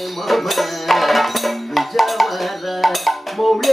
मम निजवर मोळे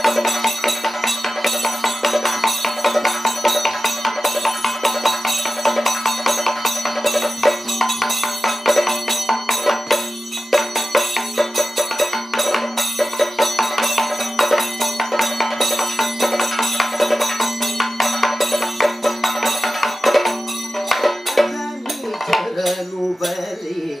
no vale.